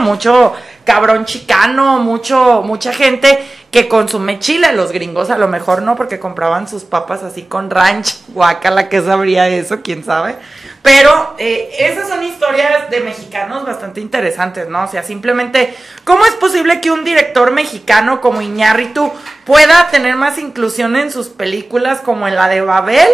mucho cabrón chicano, mucho mucha gente que consume chile, los gringos a lo mejor no porque compraban sus papas así con ranch, guacala que sabría eso, quién sabe. Pero eh, esas son historias de mexicanos bastante interesantes, ¿no? O sea, simplemente, ¿cómo es posible que un director mexicano como Iñárritu pueda tener más inclusión en sus películas como en la de Babel?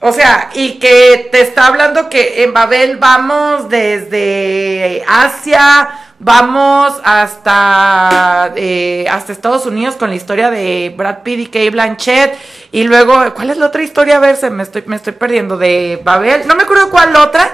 O sea, y que te está hablando que en Babel vamos desde Asia, vamos hasta, eh, hasta Estados Unidos con la historia de Brad Pitt y Kate Blanchett. Y luego, ¿cuál es la otra historia? A ver, se me estoy, me estoy perdiendo. De Babel, no me acuerdo cuál otra.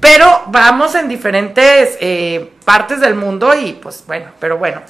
Pero vamos en diferentes eh, partes del mundo y pues bueno, pero bueno.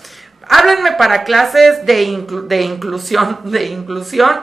Háblenme para clases de, de inclusión, de inclusión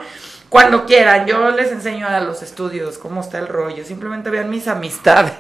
cuando quieran, yo les enseño a los estudios cómo está el rollo. Simplemente vean mis amistades.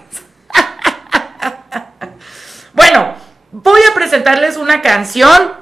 bueno, voy a presentarles una canción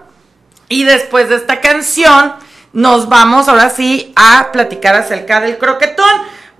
y después de esta canción nos vamos ahora sí a platicar acerca del croquetón.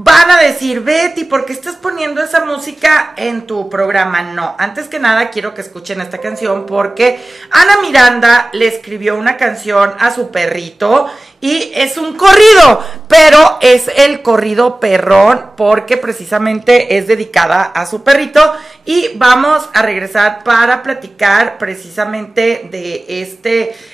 Van a decir, Betty, ¿por qué estás poniendo esa música en tu programa? No, antes que nada quiero que escuchen esta canción porque Ana Miranda le escribió una canción a su perrito y es un corrido, pero es el corrido perrón porque precisamente es dedicada a su perrito y vamos a regresar para platicar precisamente de este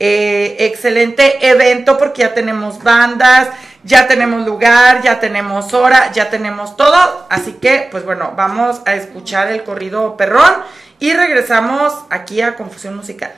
eh, excelente evento porque ya tenemos bandas ya tenemos lugar, ya tenemos hora, ya tenemos todo. Así que, pues bueno, vamos a escuchar el corrido perrón y regresamos aquí a Confusión Musical.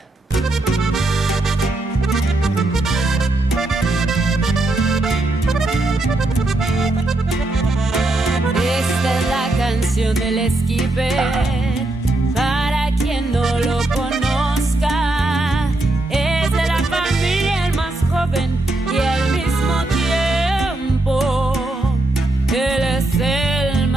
Esta es la canción del esquive,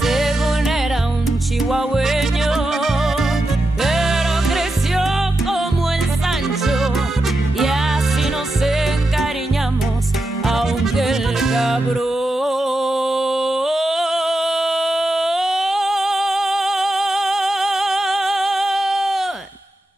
Según era un chihuahueño, pero creció como el Sancho. Y así nos encariñamos, aunque el cabrón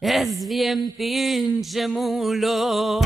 es bien pinche mulo.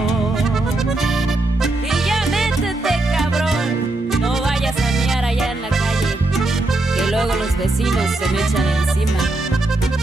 Vecinos se me echan encima.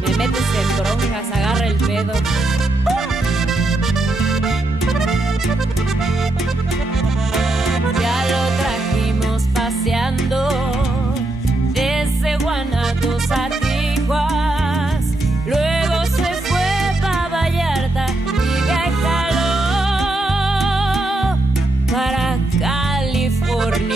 Me metes en broncas, agarra el pedo.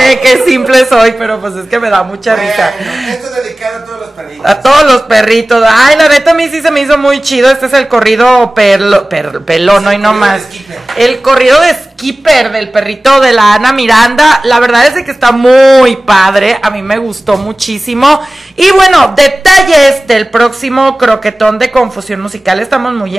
Sé que simple soy, pero pues es que me da mucha risa. Bueno, esto es dedicado a todos los perritos. A todos los perritos. Ay, la neta a mí sí se me hizo muy chido. Este es el corrido perlo, per- pelón, hoy no corrido más. de Skipper. El corrido de Skipper del perrito de la Ana Miranda. La verdad es de que está muy padre. A mí me gustó muchísimo. Y bueno, detalles del próximo croquetón de confusión musical. Estamos muy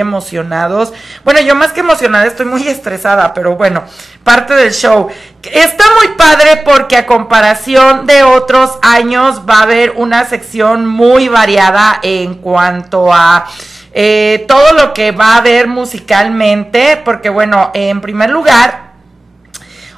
emocionados. Bueno, yo más que emocionada estoy muy estresada, pero bueno, parte del show. Está muy padre porque a comparación de otros años va a haber una sección muy variada en cuanto a eh, todo lo que va a haber musicalmente, porque bueno, en primer lugar,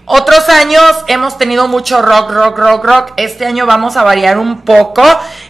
otros años hemos tenido mucho rock, rock, rock, rock. Este año vamos a variar un poco.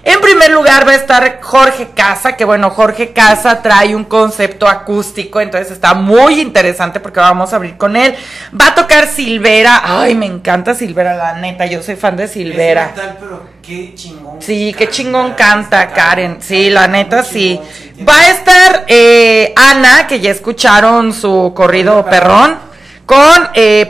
En primer lugar va a estar Jorge Casa, que bueno, Jorge Casa trae un concepto acústico, entonces está muy interesante porque vamos a abrir con él. Va a tocar Silvera. Ay, me encanta Silvera, la neta, yo soy fan de Silvera. Es metal, pero qué chingón. Sí, qué chingón canta. Karen. Sí, la neta sí. Va a estar eh, Ana, que ya escucharon su corrido Corrido perrón, con eh,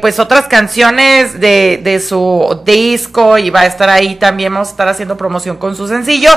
pues otras canciones de, de su disco y va a estar ahí también, vamos a estar haciendo promoción con su sencillo.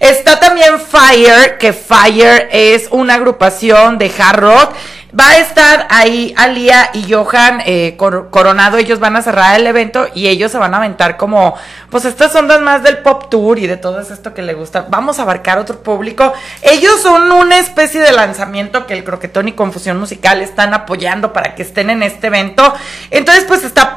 Está también Fire, que Fire es una agrupación de hard rock. Va a estar ahí Alia y Johan eh, Cor- Coronado, ellos van a cerrar el evento y ellos se van a aventar como, pues estas ondas más del pop tour y de todo esto que le gusta. Vamos a abarcar otro público. Ellos son una especie de lanzamiento que el Croquetón y Confusión Musical están apoyando para que estén en este evento. Entonces, pues está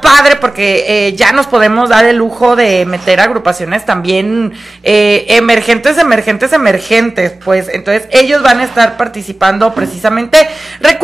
padre porque eh, ya nos podemos dar el lujo de meter agrupaciones también eh, emergentes, emergentes, emergentes. Pues entonces ellos van a estar participando precisamente.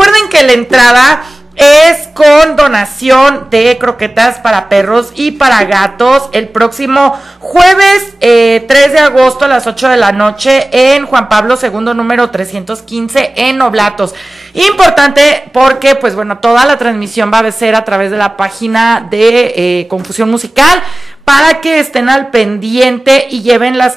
Recuerden que la entrada es con donación de croquetas para perros y para gatos el próximo jueves eh, 3 de agosto a las 8 de la noche en Juan Pablo II número 315 en Oblatos. Importante porque pues bueno, toda la transmisión va a ser a través de la página de eh, Confusión Musical para que estén al pendiente y lleven las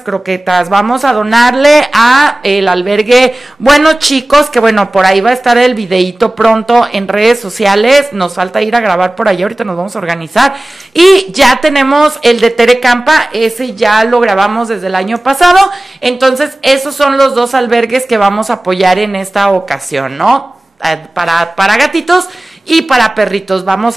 croquetas. Vamos a donarle a el albergue Buenos Chicos, que bueno, por ahí va a estar el videíto pronto en redes sociales. Nos falta ir a grabar por ahí, ahorita nos vamos a organizar. Y ya tenemos el de Tere Campa, ese ya lo grabamos desde el año pasado. Entonces, esos son los dos albergues que vamos a apoyar en esta ocasión, ¿no? Eh, Para, para gatitos y para perritos. Vamos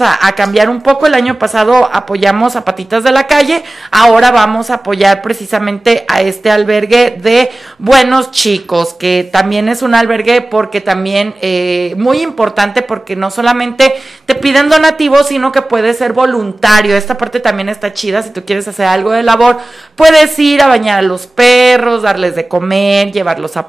a, cambiar un poco. El año pasado apoyamos a Patitas de la Calle. Ahora vamos a apoyar precisamente a este albergue de Buenos Chicos, que también es un albergue porque también eh, muy importante porque no solamente te piden donativos, sino que puede ser voluntario. Esta parte también está chida. Si tú quieres hacer algo de labor, puedes ir a bañar a los perros, darles de comer, llevarlos a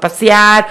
pasear.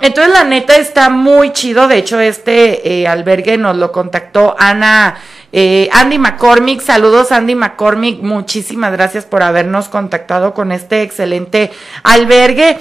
Entonces la neta está muy chido. De hecho, este eh, albergue nos lo contactó Ana, eh, Andy McCormick. Saludos Andy McCormick. Muchísimas gracias por habernos contactado con este excelente albergue.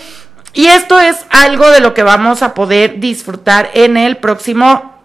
Y esto es algo de lo que vamos a poder disfrutar en el próximo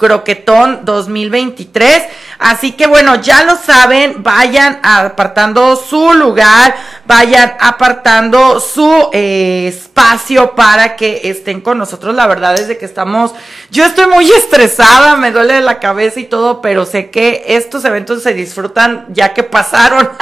Croquetón 2023. Así que bueno, ya lo saben, vayan apartando su lugar, vayan apartando su eh, espacio para que estén con nosotros. La verdad es de que estamos, yo estoy muy estresada, me duele la cabeza y todo, pero sé que estos eventos se disfrutan ya que pasaron.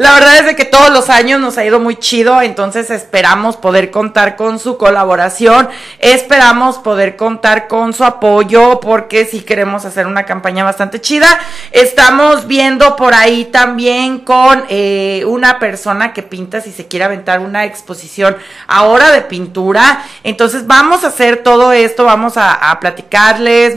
La verdad es de que todos los años nos ha ido muy chido, entonces esperamos poder contar con su colaboración, esperamos poder contar con su apoyo porque si queremos hacer una campaña bastante chida. Estamos viendo por ahí también con eh, una persona que pinta si se quiere aventar una exposición ahora de pintura. Entonces vamos a hacer todo esto, vamos a, a platicarles,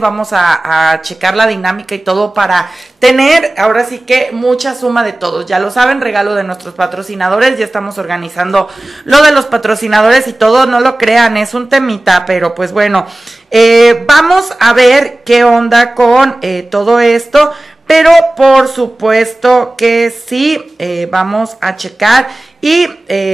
vamos a, a checar la dinámica y todo para tener ahora sí que mucha suma de todos. Ya lo saben, regalo de nuestros patrocinadores. Ya estamos organizando lo de los patrocinadores y todo. No lo crean, es un temita, pero pues bueno, eh, vamos a ver qué onda con eh, todo esto. Pero por supuesto que sí, eh, vamos a checar y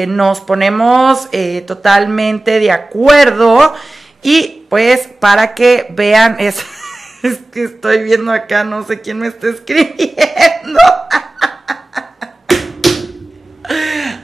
nos ponemos totalmente de acuerdo. Y pues para que vean eso. Es que estoy viendo acá, no sé quién me está escribiendo.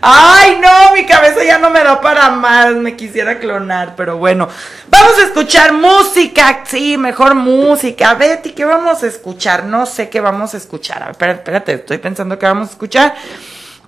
Ay, no, mi cabeza ya no me da para más. Me quisiera clonar, pero bueno. Vamos a escuchar música. Sí, mejor música. Betty, ¿qué vamos a escuchar? No sé qué vamos a escuchar. A ver, espérate, estoy pensando qué vamos a escuchar.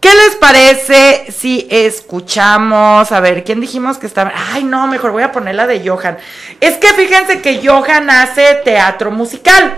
¿Qué les parece si escuchamos? A ver, ¿quién dijimos que estaba? Ay, no, mejor voy a poner la de Johan. Es que fíjense que Johan hace teatro musical.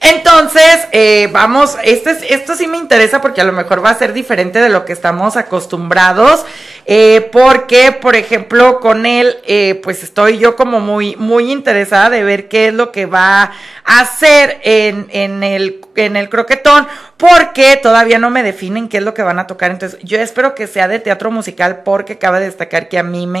Entonces, eh, vamos, este es- esto sí me interesa porque a lo mejor va a ser diferente de lo que estamos acostumbrados, eh, porque, por ejemplo, con él, eh, pues estoy yo como muy, muy interesada de ver qué es lo que va a hacer en, en, el, en el croquetón, porque todavía no me definen qué es lo que van a tocar. Entonces, yo espero que sea de teatro musical, porque cabe destacar que a mí me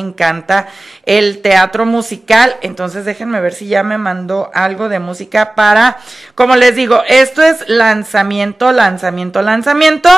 encanta el teatro musical. Entonces, déjenme ver si ya me mandó algo de música para, como les digo, esto es lanzamiento, lanzamiento, lanzamiento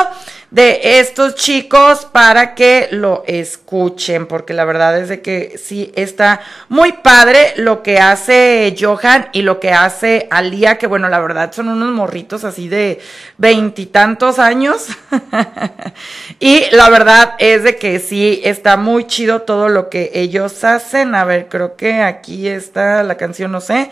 de estos chicos para que lo escuchen, porque la verdad es de que sí está muy padre lo que hace Johan y lo que hace Alía, que bueno, la verdad son unos morritos así de veintitantos años. y la verdad es de que sí está muy chido todo lo que ellos hacen. A ver, creo que aquí está la canción, no sé.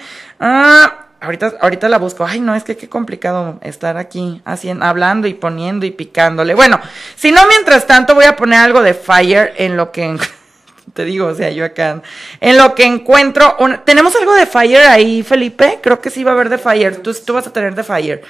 Ah, Ahorita, ahorita la busco. Ay, no, es que qué complicado estar aquí haciendo, hablando y poniendo y picándole. Bueno, si no, mientras tanto voy a poner algo de Fire en lo que te digo, o sea, yo acá en lo que encuentro. ¿Tenemos algo de Fire ahí, Felipe? Creo que sí va a haber de Fire. Tú, tú vas a tener de Fire.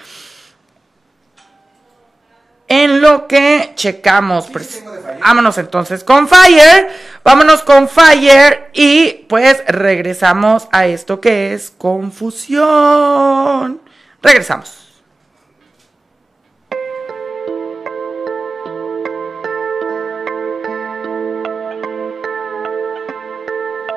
En lo que checamos. pues, vámonos entonces con Fire. Vámonos con Fire. Y pues regresamos a esto que es confusión. Regresamos.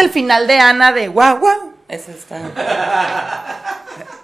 El final de Ana de guau, guau. Ese está.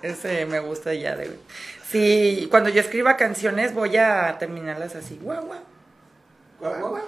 Ese me gusta ya de. Sí, cuando yo escriba canciones voy a terminarlas así. Guau, guau. Guau, guau, guau.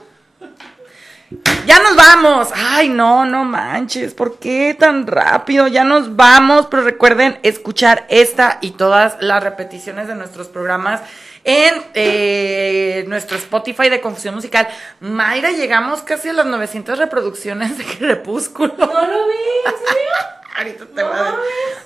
Ya nos vamos. Ay, no, no manches. ¿Por qué tan rápido? Ya nos vamos. Pero recuerden escuchar esta y todas las repeticiones de nuestros programas en eh, nuestro Spotify de Confusión Musical. Mayra, llegamos casi a las 900 reproducciones de Crepúsculo. No lo vi, ¿en serio? Ahorita te voy a...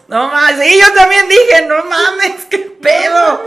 No mames, sí, yo también dije, no mames, qué pedo.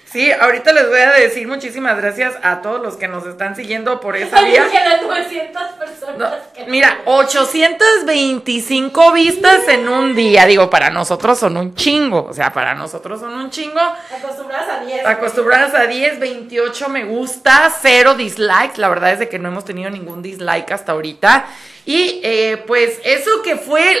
Sí, ahorita les voy a decir muchísimas gracias a todos los que nos están siguiendo por esa vía. Dije las 900 personas No, que mira, 825 vistas en un día. Digo, para nosotros son un chingo. O sea, para nosotros son un chingo. acostumbradas a 10. Acostumbradas a 10, 28 me gusta, 0 dislikes. La verdad es de que no hemos tenido ningún dislike hasta ahorita. Y eh, pues eso que fue,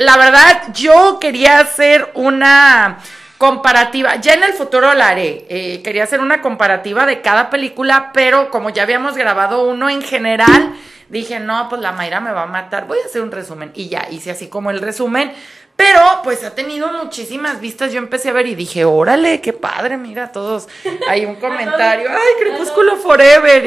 la verdad, yo quería hacer una comparativa. Ya en el futuro la haré. Eh, quería hacer una comparativa de cada película, pero como ya habíamos grabado uno en general, dije, no, pues la Mayra me va a matar. Voy a hacer un resumen. Y ya hice así como el resumen. Pero pues ha tenido muchísimas vistas. Yo empecé a ver y dije, órale, qué padre, mira todos. Hay un comentario. Ay, Crepúsculo Forever.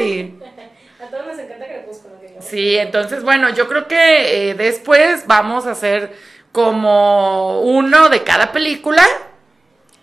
Y... A todos nos encanta Crepúsculo. que yo. Sí, entonces bueno, yo creo que eh, después vamos a hacer como uno de cada película.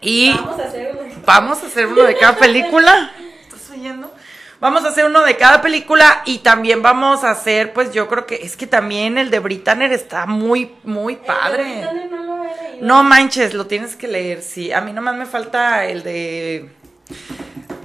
Y Vamos a hacer un... vamos a hacer uno de cada película. ¿Estás oyendo? Vamos a hacer uno de cada película y también vamos a hacer, pues yo creo que es que también el de Britanner está muy, muy padre. El no lo he leído. No manches, lo tienes que leer, sí. A mí nomás me falta el de...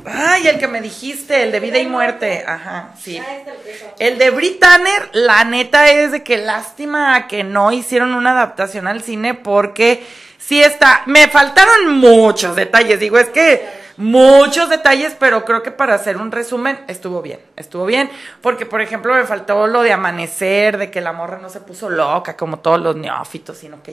Ay, el que me dijiste, el de vida y muerte. Ajá, sí. Ah, este. El de Brit Tanner, la neta es de que lástima que no hicieron una adaptación al cine porque sí está, me faltaron muchos detalles, digo, es que muchos detalles, pero creo que para hacer un resumen estuvo bien, estuvo bien, porque por ejemplo me faltó lo de amanecer, de que la morra no se puso loca como todos los neófitos, sino que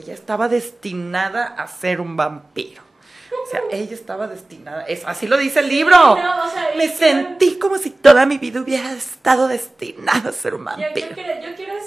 ella estaba destinada a ser un vampiro. O sea, ella estaba destinada, es, así lo dice el libro. no, o sea, Me sentí como si toda mi vida hubiera estado destinada a ser un Yo, vampiro. yo, quiero, yo quiero hacer este,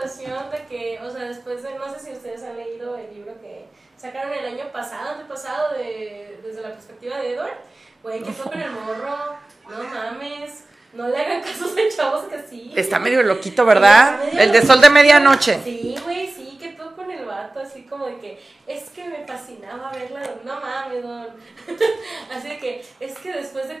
de que, o sea, después de, no sé si ustedes han leído el libro que sacaron el año pasado, antepasado, de, desde la perspectiva de Edward, güey, ¿qué fue con el morro? No mames, no le hagan caso a esos chavos que sí. Está medio loquito, ¿verdad? Medio El de sol de medianoche. Sí, güey, sí, que todo con el vato, así como de que es que me fascinaba verla, don, no mames, don. así de que es que después de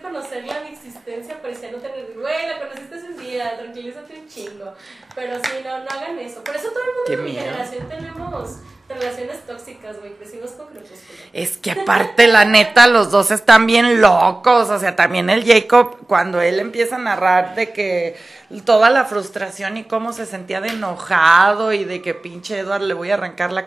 conocerla, mi existencia parecía no tener. Güey, la conociste hace un día, tranquilízate un chingo. Pero sí, no, no hagan eso. Por eso todo el mundo en mi generación tenemos relaciones tóxicas, güey, crecimos con crepúsculo. Es que aparte, la neta, los dos están bien locos. O sea, también el Jacob, cuando él empieza a narrar de que toda la frustración y cómo se sentía de enojado y de que pinche Edward le voy a arrancar la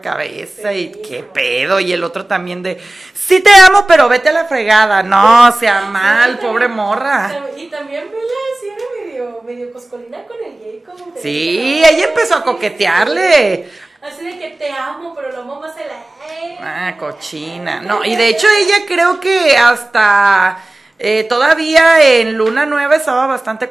cabeza y qué pedo. Y el otro también de, sí te amo, pero vete a la fregada. No, sea mal, pobre morra. Y también Bella sí era medio, medio coscolina con el Jacob. Sí, ella empezó a coquetearle. Así de que te amo, pero lo amo más a la... Ah, cochina. No, y de hecho ella creo que hasta eh, todavía en Luna Nueva estaba bastante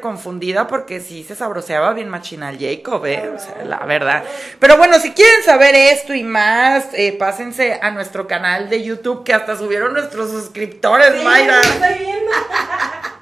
confundida porque sí se sabroseaba bien machina al Jacob, eh, o sea, la verdad. Pero bueno, si quieren saber esto y más, eh, pásense a nuestro canal de YouTube que hasta subieron nuestros suscriptores, Mayra. Estoy viendo.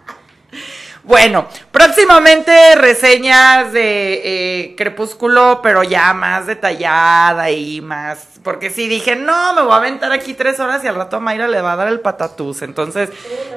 Bueno, próximamente reseñas de eh, Crepúsculo, pero ya más detallada y más. Porque sí dije, no, me voy a aventar aquí tres horas y al rato a Mayra le va a dar el patatús. Entonces,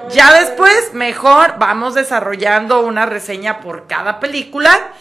ya después, mejor vamos desarrollando una reseña por cada película.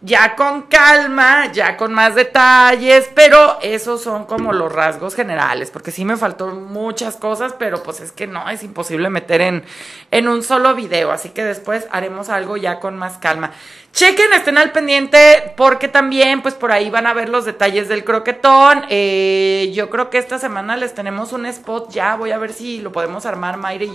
Ya con calma, ya con más detalles, pero esos son como los rasgos generales, porque sí me faltó muchas cosas, pero pues es que no, es imposible meter en, en un solo video, así que después haremos algo ya con más calma. Chequen, estén al pendiente, porque también pues por ahí van a ver los detalles del croquetón. Eh, yo creo que esta semana les tenemos un spot ya, voy a ver si lo podemos armar Mayra y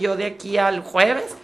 yo de aquí al jueves.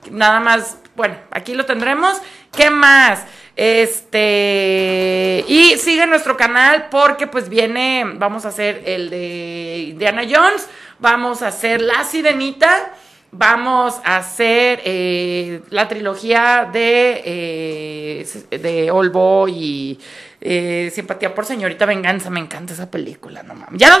Nada más, bueno, aquí lo tendremos. ¿Qué más? Este, y sigue nuestro canal porque pues viene, vamos a hacer el de Indiana Jones, vamos a hacer La Sirenita vamos a hacer eh, la trilogía de, eh, de All Boy y eh, Simpatía por Señorita Venganza. Me encanta esa película, no mames. Ya nos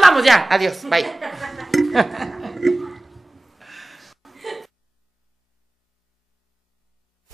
vamos, ya. Adiós, bye.